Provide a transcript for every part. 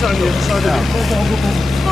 saniye müsaade edin.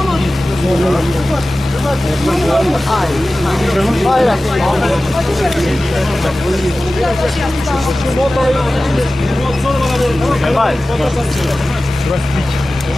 Kemal.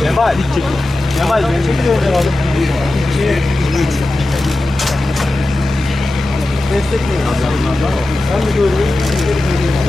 Kemal. Kemal beni çekiyor abi. Destekleyin. Ben de görüyorum.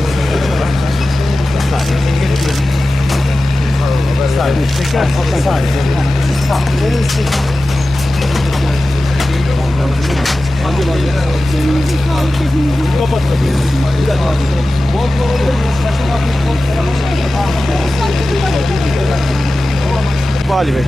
Vali Bey.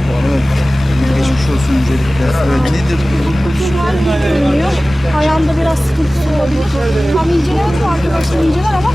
Geçmiş olsun öncelikle. Evet, nedir görünüyor. Ayağımda biraz sıkıntısı olabilir. Tam incelemedim arkadaşlar inceler ama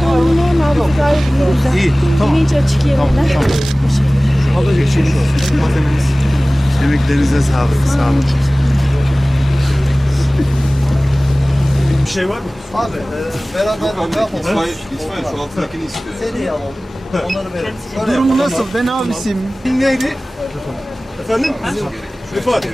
sorun normal bir gayet iyi. İyi, tamam. Bilinç açık yerinde. Geçmiş olsun. Emeklerinize sağlık. Sağ olun. Bir şey var mı? Abi e, beraber ne yapalım? İsmail, İsmail şu altındakini istiyor. Seni alalım. Onları verelim. Durumu nasıl? Ben abisiyim. Neydi? Efendim? Rıfat.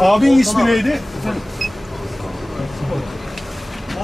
Abin ismi neydi?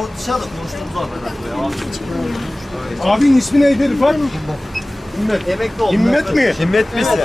O dışarıda konuştuğumuz abi. Abin ismi neydi Rıfat? Himmet. Emekli oldum. Himmet mi? Himmet misin?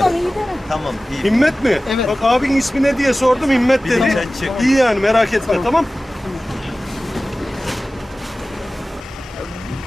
Tamam iyi. Himmet mi? Evet. Bak abin ismi ne diye sordum Himmet dedi. çık. İyi yani merak etme tamam.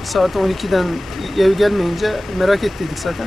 Saat 12'den ev gelmeyince merak ettiydik zaten.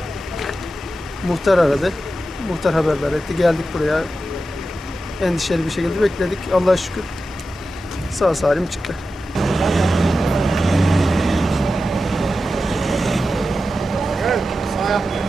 Muhtar aradı. Muhtar haberler etti. Geldik buraya. Endişeli bir şekilde bekledik. Allah'a şükür sağ salim çıktı. Evet, sağ yapmıyor.